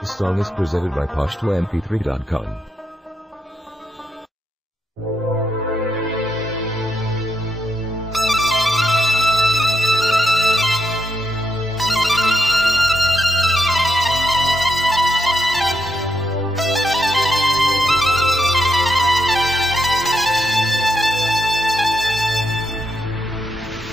This song is presented by PashtoMP3.com.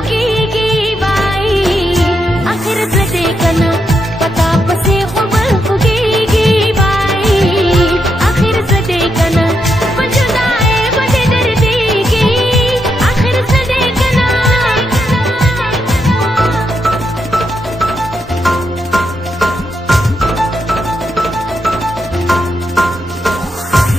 की, की